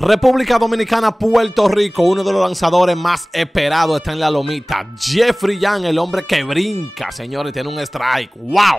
República Dominicana, Puerto Rico, uno de los lanzadores más esperados está en la lomita. Jeffrey Young, el hombre que brinca, señores, tiene un strike. ¡Wow!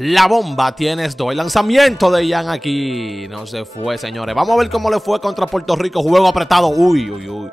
La bomba tiene esto. El lanzamiento de Young aquí no se fue, señores. Vamos a ver cómo le fue contra Puerto Rico. Juego apretado. Uy, uy, uy.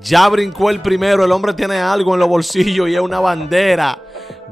Ya brincó el primero. El hombre tiene algo en los bolsillos y es una bandera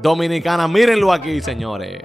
dominicana. Mírenlo aquí, señores.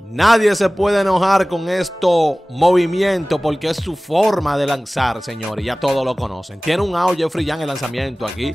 Nadie se puede enojar con estos movimientos porque es su forma de lanzar, señores. Ya todos lo conocen. Tiene un out Jeffrey Young el lanzamiento aquí.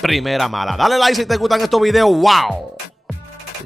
Primera mala. Dale like si te gustan estos videos. ¡Wow!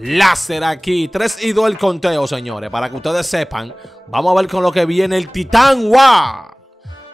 Láser aquí. 3 y 2 el conteo, señores. Para que ustedes sepan. Vamos a ver con lo que viene el Titán. ¡Wow!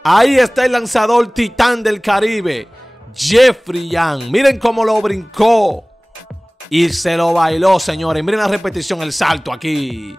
Ahí está el lanzador Titán del Caribe. Jeffrey Young. Miren cómo lo brincó. Y se lo bailó, señores. Miren la repetición, el salto aquí.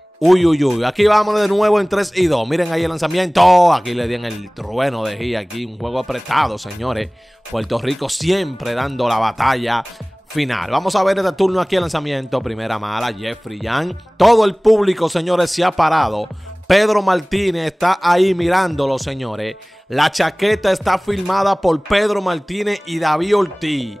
Uy, uy, uy. Aquí vamos de nuevo en 3 y 2. Miren ahí el lanzamiento. Aquí le dieron el trueno de G. Aquí un juego apretado, señores. Puerto Rico siempre dando la batalla final. Vamos a ver este turno aquí el lanzamiento. Primera mala, Jeffrey Young. Todo el público, señores, se ha parado. Pedro Martínez está ahí mirándolo, señores. La chaqueta está filmada por Pedro Martínez y David Ortiz.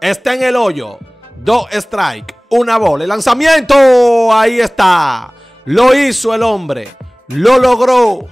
Está en el hoyo. Dos strike, una bola. El lanzamiento, ahí está. Lo hizo el hombre. Lo logró.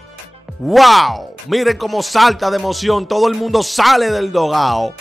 ¡Wow! Miren cómo salta de emoción. Todo el mundo sale del dogao.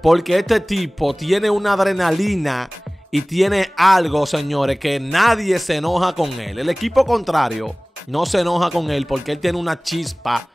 Porque este tipo tiene una adrenalina y tiene algo, señores, que nadie se enoja con él. El equipo contrario no se enoja con él porque él tiene una chispa,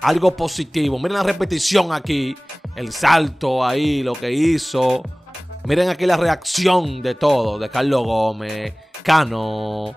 algo positivo. Miren la repetición aquí, el salto ahí, lo que hizo. Miren aquí la reacción de todo, de Carlos Gómez, Cano,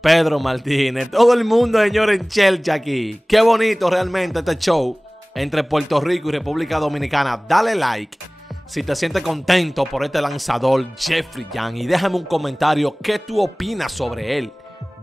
Pedro Martínez, todo el mundo, señores, en Chelcha aquí. Qué bonito realmente este show entre Puerto Rico y República Dominicana. Dale like si te sientes contento por este lanzador Jeffrey Young y déjame un comentario qué tú opinas sobre él.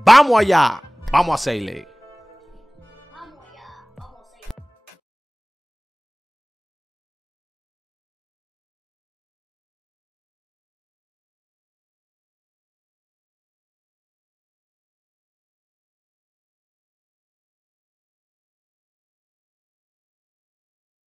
Vamos allá, vamos a hacerle.